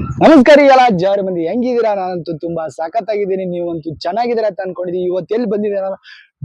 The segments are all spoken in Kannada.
ನಮಸ್ಕಾರ ಎಲ್ಲ ಜಾರು ಮಂದಿ ಹೆಂಗಿದ್ದೀರಾ? ನಾನಂತೂ ತುಂಬಾ ಸಖತ್ತಾಗಿದ್ದೀನಿ. ನೀವಂತೂ ಚೆನ್ನಾಗಿದ್ದೀರಾ ಅಂತ ಅನ್ಕೊಂಡಿದೀವಿ. ಇವತ್ತು ಎಲ್ಲಿ ಬಂದಿದೆ ನಾನು?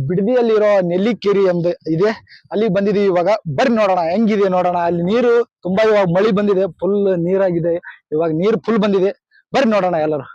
ಬಿಡದಿಯಲ್ಲಿರೋ ನೆಲ್ಲಿಕೇರಿ ಎಂದು ಇದೆ. ಅಲ್ಲಿ ಬಂದಿದೀವಿ ಇವಾಗ. ಬರ್ರಿ ನೋಡೋಣ. ಹೆಂಗಿದೆ ನೋಡೋಣ. ಅಲ್ಲಿ ನೀರು ತುಂಬಾ ಇವಾಗ ಮಳಿ ಬಂದಿದೆ. ಫುಲ್ ನೀರಾಗಿದೆ. ಇವಾಗ ನೀರು ಫುಲ್ ಬಂದಿದೆ. ಬರ್ರಿ ನೋಡೋಣ ಎಲ್ಲರೂ.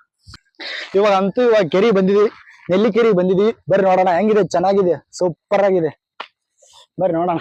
ಇವಾಗ ಅಂತೂ ಇವಾಗ ಕೆರಿ ಬಂದಿದೀವಿ ನೆಲ್ಲಿಕೇರಿ ಬಂದಿದೀವಿ ಬರ್ರಿ ನೋಡೋಣ. ಹೆಂಗಿದೆ? ಚೆನ್ನಾಗಿದೆ? ಸೂಪರ್ ಆಗಿದೆ. ಬರ್ರಿ ನೋಡೋಣ.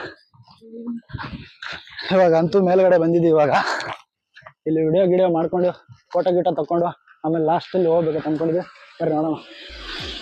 ಇವಾಗ ಅಂತೂ ಮೇಲ್ಗಡೆ ಬಂದಿದೀವಿ ಇವಾಗ. ಇಲ್ಲಿ ವಿಡಿಯೋ ಗಿಡಿಯೋ ಮಾಡ್ಕೊಂಡು ಫೋಟೋ ಗಿಟೋ ತಕೊಂಡು ಆಮೇಲೆ ಲಾಸ್ಟಲ್ಲಿ ಹೋಗ್ಬೇಕು ಅಂದ್ಕೊಂಡಿದ್ವಿ ಬರ್ರಿ ನೋಡೋಣ.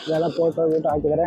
ಇದೆಲ್ಲ ಫೋಟೋ ಗಿಟೋ ಹಾಕಿದ್ದಾರೆ.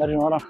ಬರ್ರಿ ನೋಡೋಣ.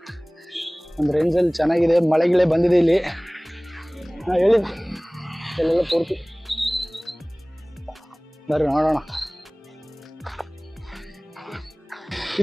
ಒಂದು ರೇಂಜಲ್ಲಿ ಚೆನ್ನಾಗಿದೆ. ಮಳೆ ಗಿಳೆ ಬಂದಿದೆ ಇಲ್ಲಿ. ಹಾಂ, ಹೇಳಿ. ಇಲ್ಲೆಲ್ಲ ಪೂರ್ತಿ. ಬರ್ರಿ ನೋಡೋಣ.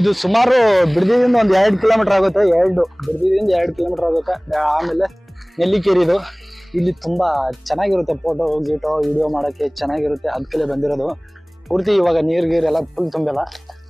ಇದು ಸುಮಾರು ಬಿಡದಿದಿಂದ ಒಂದು ಎರಡು ಕಿಲೋಮೀಟರ್ ಆಗುತ್ತೆ. ಎರಡು ಬಿಡದಿದಿಂದ ಎರಡು ಕಿಲೋಮೀಟರ್ ಆಗುತ್ತೆ. ಆಮೇಲೆ ನೆಲ್ಲಿಕೇರಿ ಇದು. ಇಲ್ಲಿ ತುಂಬಾ ಚೆನ್ನಾಗಿರುತ್ತೆ ಫೋಟೋ ಗೀಟೋ ವಿಡಿಯೋ ಮಾಡೋಕ್ಕೆ ಚೆನ್ನಾಗಿರುತ್ತೆ ಅದಕ್ಕೆ ಬಂದಿರೋದು. ಪೂರ್ತಿ ಇವಾಗ ನೀರ್, ಗೀರ್ ಎಲ್ಲ ಫುಲ್ ತುಂಬಿಲ್ಲ.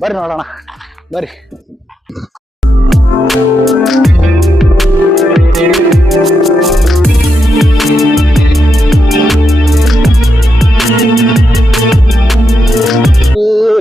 ಬರ್ರಿ ನೋಡೋಣ. ಬರ್ರಿ.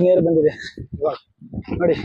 ನೀರು ಬಂದಿದೆ. ಇವಾಗ ನೋಡಿ,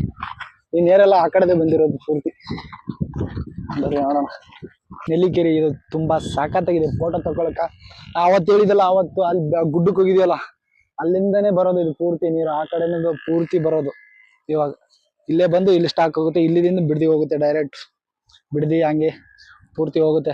ಈ ನೀರೆಲ್ಲ ಆ ಕಡೆದೇ ಬಂದಿರೋದು ಪೂರ್ತಿ. ಬರ್ರಿ ನೋಡೋಣ. ನೆಲ್ಲಿಕೆರೆ ಇದು ತುಂಬಾ ಸಾಕತ್ತಾಗಿದೆ ಫೋಟೋ ತಗೊಳಕ ಅವತ್ತು ಹೇಳಿದಲ್ಲ ಅವತ್ತು ಅಲ್ಲಿ ಗುಡ್ಡಕ್ಕೆ ಹೋಗಿದೆಯಲ್ಲ, ಅಲ್ಲಿಂದನೇ ಬರೋದು ಇದು ಪೂರ್ತಿ ನೀರು, ಆ ಕಡೆನೇ ಪೂರ್ತಿ ಬರೋದು ಇವಾಗ. ಇಲ್ಲೇ ಬಂದು ಇಲ್ಲಿ ಸ್ಟಾಕ್ ಹೋಗುತ್ತೆ ಇಲ್ಲಿದಿಂದ ಬಿಡದಿ ಹೋಗುತ್ತೆ ಡೈರೆಕ್ಟ್ ಬಿಡ್ದಿ ಹಂಗೆ ಪೂರ್ತಿ ಹೋಗುತ್ತೆ.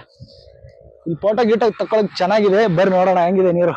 ಇಲ್ಲಿ ಫೋಟೋ ಗಿಟ್ಟ ತಕೊಳಕ್ ಚೆನ್ನಾಗಿದೆ, ಬರ್ರಿ ನೋಡೋಣ ಹೆಂಗಿದೆ ನೀರು.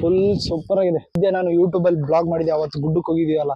ಫುಲ್ ಸೂಪರ್ ಆಗಿದೆ. ಇದೇ ನಾನು ಯೂಟ್ಯೂಬ್ ಅಲ್ಲಿ ಬ್ಲಾಗ್ ಮಾಡಿದ್ದೆ, ಅವತ್ತು ಗುಡ್ಡಕ್ಕೆ ಹೋಗಿದೀವಲ್ಲ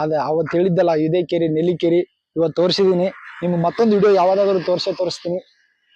ಅದೇ ಅವತ್ತು ಹೇಳಿದ್ದಲ್ಲ, ಇದೇ ಕೆರಿ, ನೆಲ್ಲಿಕೆರಿ, ಇವತ್ತು ತೋರಿಸಿದೀನಿ ನಿಮ್ಗೆ ಮತ್ತೊಂದು ವಿಡಿಯೋ ಯಾವ್ದಾದ್ರು ತೋರ್ಸೇ ತೋರಿಸ್ತೀನಿ.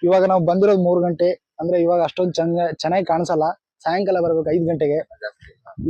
ಇವಾಗ ನಾವು ಬಂದಿರೋದು ಮೂರು ಗಂಟೆ, ಅಂದ್ರೆ ಇವಾಗ ಅಷ್ಟೊಂದು ಚಂದ, ಚೆನ್ನಾಗಿ ಕಾಣಿಸಲ್ಲ. ಸಾಯಂಕಾಲ ಬರ್ಬೇಕು ಐದು ಗಂಟೆಗೆ.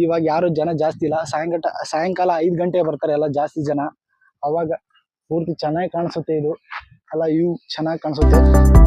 ಇವಾಗ ಯಾರು ಜನ ಜಾಸ್ತಿ ಇಲ್ಲ. ಸಾಯಂಕಾಲ ಸಾಯಂಕಾಲ ಐದು ಗಂಟೆಗೆ ಬರ್ತಾರೆ ಎಲ್ಲ ಜಾಸ್ತಿ ಜನ. ಅವಾಗ ಪೂರ್ತಿ ಚೆನ್ನಾಗಿ ಕಾಣಿಸುತ್ತೆ ಇದು. ಅಲ್ಲ, ಇವು ಚೆನ್ನಾಗಿ ಕಾಣಿಸುತ್ತೆ.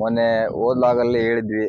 ಮೊನ್ನೆ ಓದ್ಲಾಗಲ್ಲಿ ಹೇಳಿದ್ವಿ,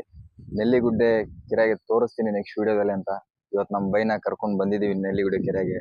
ನೆಲ್ಲಿಗುಡ್ಡೆ ಕೆರೆಗೆ ತೋರಿಸ್ತೀನಿ ನೆಕ್ಸ್ಟ್ ವಿಡಿಯೋದಲ್ಲಿ ಅಂತ. ಇವತ್ತು ನಮ್ಮ ಬೈನ ಕರ್ಕೊಂಡು ಬಂದಿದ್ದೀವಿ ನೆಲ್ಲಿಗುಡ್ಡೆ ಕೆರೆಗೆ.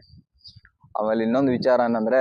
ಆಮೇಲೆ ಇನ್ನೊಂದು ವಿಚಾರ ಏನಂದ್ರೆ,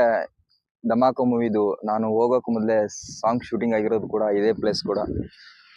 ಧಮಾಕ ಮೂವಿದು ನಾನು ಹೋಗೋಕೆ ಮೊದಲೇ ಸಾಂಗ್ ಶೂಟಿಂಗ್ ಆಗಿರೋದು ಕೂಡ ಇದೇ ಪ್ಲೇಸ್ ಕೂಡ.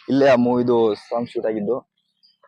ಇಲ್ಲೇ ಆ ಮೂವಿದು ಸಾಂಗ್ ಶೂಟ್ ಆಗಿದ್ದು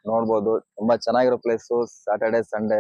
ನೋಡ್ಬೋದು. ತುಂಬಾ ಚೆನ್ನಾಗಿರೋ ಪ್ಲೇಸು ಸ್ಯಾಟರ್ಡೆ ಸಂಡೇ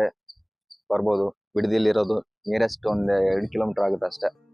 ಬರ್ಬೋದು. ಬಿಡದಿಲ್ಲಿರೋದು ನಿಯರೆಸ್ಟ್ ಒಂದು ಎರಡು ಕಿಲೋಮೀಟರ್ ಆಗುತ್ತೆ ಅಷ್ಟೇ.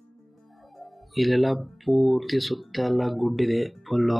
ಇಲ್ಲೆಲ್ಲ ಪೂರ್ತಿ ಸುತ್ತ ಎಲ್ಲ ಗುಡ್ಡಿದೆ ಫುಲ್ಲು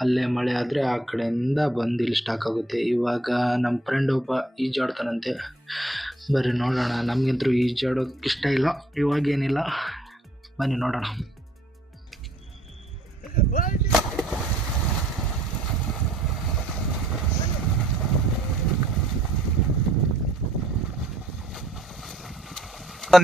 ಅಲ್ಲೇ ಮಳೆ ಆದರೆ ಆ ಕಡೆಯಿಂದ ಬಂದು ಇಲ್ಲಿ ಸ್ಟಾಕ್ ಆಗುತ್ತೆ. ಇವಾಗ ನಮ್ಮ ಫ್ರೆಂಡ್ ಒಬ್ಬ ಈಜಾಡ್ತಾನಂತೆ. ಬರ್ರಿ ನೋಡೋಣ ನಮಗಂತೂ ಈಜಾಡೋಕೆ ಇಷ್ಟ ಇಲ್ಲ ಇವಾಗೇನಿಲ್ಲ ಬನ್ನಿ ನೋಡೋಣ.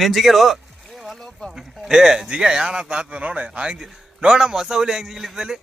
ನಿನ್ ಜಿಗೆರು ಏ ಜಿಗೆ ಏನಪ್ಪ ಆತ ನೋಡ ಹಂಗ್ ನೋಡ ನಮ್ಮ ಹೊಸ ಹುಲಿ ಹೆಂಗ್ ಜಿಗಿಲಿದ್ದಲ್ಲಿ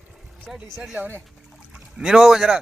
ನೀನು ಹೋಗು ಜರ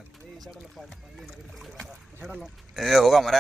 ಏ ಹೋಗ. ಮರ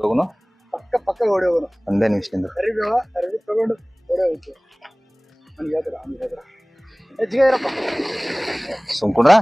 ಹೋಗುನು? ಪಕ್ಕ ಪಕ್ಕ ಓಡಿ ಹೋಗೋನು. ಒಂದೇ ನಿಮಿಷದಿಂದ. ಅರಿವಿ ಅರಿವಿ ತಗೊಂಡು ಓಡಿ ಹೋಗ್ತೀವಿ ನನಗೆ ಹೇಳ್ತಾರ ಹೆಚ್ಚಿಗೆ ಇರಪ್ಪ. ಸುಮ್ಕೊಂಡ್ರ?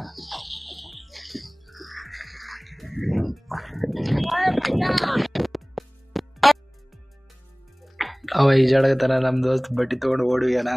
ಅವ ಈಜಾಡಕತ್ತಾನ ನಮ್ ದೋಸ್ತ್ ಬಟ್ಟಿ ತಗೊಂಡು ಓಡುಗೇನ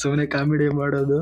ಸುಮ್ನೆ ಕಾಮಿಡಿ ಮಾಡೋದು.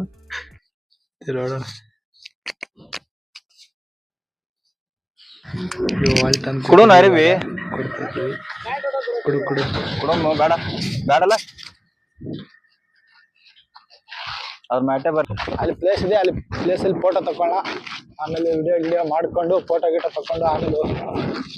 ನೋಡೋಣ ಅಲ್ಲಿ ಅರಿವಿ. ಕೊಡು ಕೊಡು. ಕೊಡಮ್ಮ ಬೇಡ. ಬೇಡಲ್ಲ? ಅವ್ರ ಮ್ಯಾಟೆ ಬರ್ ಅಲ್ಲಿ ಪ್ಲೇಸ್ ಇದೆ ಅಲ್ಲಿ ಪ್ಲೇಸಲ್ಲಿ ಫೋಟೋ ತಕೊಳ್ಳೋಣ ಆಮೇಲೆ ವಿಡಿಯೋ ಗಿಡಿಯೋ ಮಾಡ್ಕೊಂಡು ಫೋಟೋ ಗಿಟೋ ತಕೊಂಡು ಆಮೇಲೆ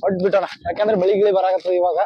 ಹೊಟ್ಬಿಟ್ಟೋಣ ಯಾಕಂದ್ರೆ ಮಳೆ ಗಿಳಿ ಬರಾಕತ್ತದ ಇವಾಗ.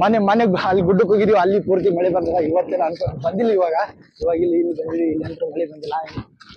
ಮನೆ ಮನೆ ಅಲ್ಲಿ ಗುಡ್ಡಕ್ಕೆ ಹೋಗಿದೀವಿ, ಅಲ್ಲಿ ಪೂರ್ತಿ ಮಳೆ ಬಂದಿಲ್ಲ. ಇವತ್ತೇನ ಅಂತ ಬಂದಿಲ್ಲ ಇವಾಗ. ಇವಾಗ ಇಲ್ಲಿ ಇಲ್ಲಿ ಬಂದಿದ್ವಿ ಇಲ್ಲಿ ಮಳೆ ಬಂದಿಲ್ಲ.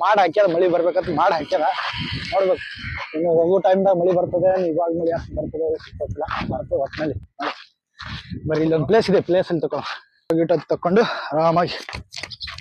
ಮಾಡ ಹಾಕ್ಯಾರ, ಮಳೆ ಬರ್ಬೇಕಂತ ಮಾಡ ಹಾಕ್ಯಾರ. ನೋಡ್ಬೇಕು. ಇನ್ನು ಹೋಗೋ ಟೈಮ್ದಾಗ ಮಳೆ ಬರ್ತದೆ ಇವಾಗ ಮಳೆ ಯಾಕೆ ಬರ್ತದೆ ಗೊತ್ತಿಲ್ಲ. ಬರ್ತದೆ ಒಟ್ಟಿನಲ್ಲಿ ಬರೀ ಇಲ್ಲೊಂದು ಪ್ಲೇಸ್ ಇದೆ ಪ್ಲೇಸ್ ಅಲ್ಲಿ ತಗೊಂಡು ಗೀಟೋ ತಕೊಂಡು ಆರಾಮಾಗಿ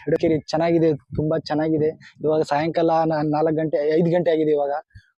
ಹಿಡಕೇರಿ ಚೆನ್ನಾಗಿದೆ, ತುಂಬಾ ಚೆನ್ನಾಗಿದೆ. ಇವಾಗ ಸಾಯಂಕಾಲ ನಾಲ್ಕು ಗಂಟೆ, ಐದು ಗಂಟೆ ಆಗಿದೆ ಇವಾಗ.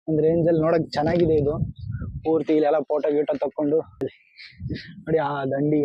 ಒಂದು ರೇಂಜಲ್ಲಿ ನೋಡಕ್ ಚೆನ್ನಾಗಿದೆ ಇದು. ಪೂರ್ತಿ ಇಲ್ಲೆಲ್ಲ ಫೋಟೋ ಗೀಟೋ ತಕೊಂಡು ನೋಡಿ ಆ ದಂಡಿ.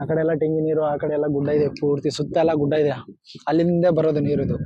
ಆ ಕಡೆ ಎಲ್ಲ ತೆಂಗಿನ ನೀರು, ಆ ಕಡೆ ಎಲ್ಲ ಗುಡ್ಡ ಇದೆ ಪೂರ್ತಿ. ಸುತ್ತ ಎಲ್ಲ ಗುಡ್ಡ ಇದೆ. ಅಲ್ಲಿಂದ ಬರೋದು ನೀರು ಇದು.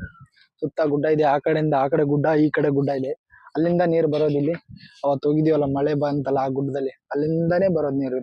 ಸುತ್ತ ಗುಡ್ಡ ಇದೆ, ಆ ಕಡೆಯಿಂದ ಆ ಕಡೆ ಗುಡ್ಡ, ಈ ಕಡೆ ಗುಡ್ಡ ಇದೆ. ಅಲ್ಲಿಂದ ನೀರು ಬರೋದು ಇಲ್ಲಿ. ಅವತ್ತು ಹೋಗಿದೀವಲ್ಲ ಮಳೆ ಬಂತಲ್ಲ ಆ ಗುಡ್ಡದಲ್ಲಿ. ಅಲ್ಲಿಂದಾನೇ ಬರೋದು ನೀರು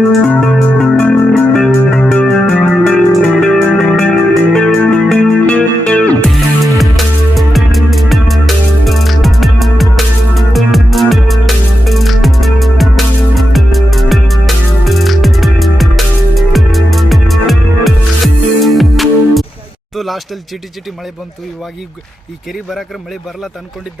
ಲಾಸ್ಟಲ್ಲಿ ಚಿಟಿ ಚಿಟಿ ಮಳೆ ಬಂತು. ಇವಾಗ ಈ ಗು- ಈ ಕೆರೆ ಬರಾಕ್ರೆ ಮಳೆ ಬರಲ್ಲ ಅಂತ ಅನ್ಕೊಂಡಿದ್ದ.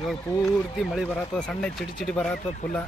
ಇವಾಗ ಪೂರ್ತಿ ಮಳೆ ಬರತ್ತದ ಸಣ್ಣ ಚಿಟಿ ಚಿಟಿ ಬರತ್ತದ ಫುಲ್ಲ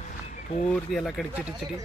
ಪೂರ್ತಿ ಎಲ್ಲ ಕಡೆ ಚಿಟಿ ಚಿಟಿ.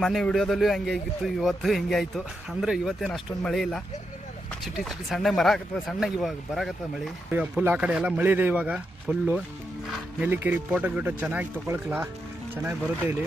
ಮೊನ್ನೆ ವಿಡಿಯೋದಲ್ಲೂ ಹಂಗೆ ಆಗಿತ್ತು, ಇವತ್ತು ಹಿಂಗೆ ಆಯಿತು. ಅಂದರೆ ಇವತ್ತೇನು ಅಷ್ಟೊಂದು ಮಳೆ ಇಲ್ಲ. ಚಿಟಿ ಚಿಟಿ ಸಣ್ಣ ಬರಾಕತ್ತದ ಸಣ್ಣಗೆ ಇವಾಗ ಬರಾಕತ್ತದ ಮಳೆ. ಇವಾಗ ಫುಲ್ ಆ ಕಡೆ ಎಲ್ಲ ಮಳೆ ಇದೆ ಇವಾಗ ಫುಲ್ಲು ನೆಲ್ಲಿಕೆರೆ ಫೋಟೋ ಗೀಟೋ ಚೆನ್ನಾಗಿ ತೊಗೊಳಕ್ಲ. ಚೆನ್ನಾಗಿ ಬರುತ್ತೆ ಇಲ್ಲಿ.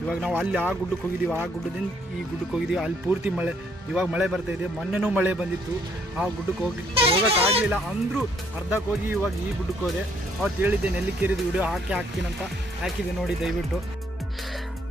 ಇವಾಗ ನಾವು ಅಲ್ಲಿ ಆ ಗುಡ್ಡಕ್ಕೆ ಹೋಗಿದ್ದೀವಿ ಆ ಗುಡ್ಡದಿಂದ ಈ ಗುಡ್ಡಕ್ಕೆ ಹೋಗಿದ್ದೀವಿ. ಅಲ್ಲಿ ಪೂರ್ತಿ ಮಳೆ ಇವಾಗ ಮಳೆ ಬರ್ತಾ ಇದೆ. ಮೊನ್ನೆನೂ ಮಳೆ ಬಂದಿತ್ತು. ಆ ಗುಡ್ಡಕ್ಕೆ ಹೋಗಿ ಹೋಗೋಕ್ಕಾಗಲಿಲ್ಲ ಅಂದರೂ ಅರ್ಧಕ್ಕೆ ಹೋಗಿ ಇವಾಗ ಈ ಗುಡ್ಡಕ್ಕೆ ಹೋದೆ. ಅವತ್ತು ಹೇಳಿದ್ದೆ ನೆಲ್ಲಿಕೇರಿದು ವಿಡಿಯೋ ಹಾಕಿ ಹಾಕ್ತೀನಂತ ಹಾಕಿದೆ ನೋಡಿ ದಯವಿಟ್ಟು.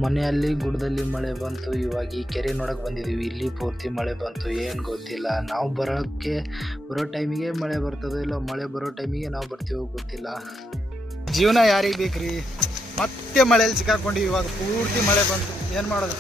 ಮನೆಯಲ್ಲಿ ಗುಡ್ಡದಲ್ಲಿ ಮಳೆ ಬಂತು. ಇವಾಗ ಈ ಕೆರೆ ನೋಡಕ್ಕೆ ಬಂದಿದೀವಿ ಇಲ್ಲಿ ಪೂರ್ತಿ ಮಳೆ ಬಂತು. ಏನು ಗೊತ್ತಿಲ್ಲ. ನಾವು ಬರೋಕ್ಕೆ ಬರೋ ಟೈಮಿಗೆ ಮಳೆ ಬರ್ತದೋ ಇಲ್ಲ ಮಳೆ ಬರೋ ಟೈಮಿಗೆ ನಾವು ಬರ್ತೀವೋ ಗೊತ್ತಿಲ್ಲ. ಜೀವನ ಯಾರಿಗೆ ಬೇಕ್ರಿ? ಮತ್ತೆ ಮಳೆಯಲ್ಲಿ ಸಿಕ್ಕಾಕೊಂಡು ಇವಾಗ ಪೂರ್ತಿ ಮಳೆ ಬಂತು. ಏನು ಮಾಡೋದು?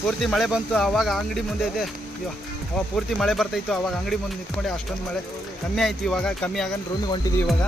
ಪೂರ್ತಿ ಮಳೆ ಬಂತು ಆವಾಗ ಅಂಗಡಿ ಮುಂದೆ ಇದೆ. ಇವಾಗ ಅವಾಗ ಪೂರ್ತಿ ಮಳೆ ಬರ್ತಾಯಿತ್ತು, ಅವಾಗ ಅಂಗಡಿ ಮುಂದೆ ನಿಂತ್ಕೊಂಡೆ ಅಷ್ಟೊಂದು ಮಳೆ. ಕಮ್ಮಿ ಆಯ್ತು ಇವಾಗ, ಕಮ್ಮಿ ಆಗ ರೂಮಿಗೆ ಹೊಂಟಿದ್ವಿ ಇವಾಗ.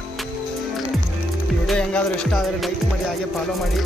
ವಿಡಿಯೋ ಹೆಂಗಾದರೂ ಇಷ್ಟ ಆದರೆ ಲೈಕ್ ಮಾಡಿ, ಹಾಗೆ ಫಾಲೋ ಮಾಡಿ.